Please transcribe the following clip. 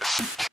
this.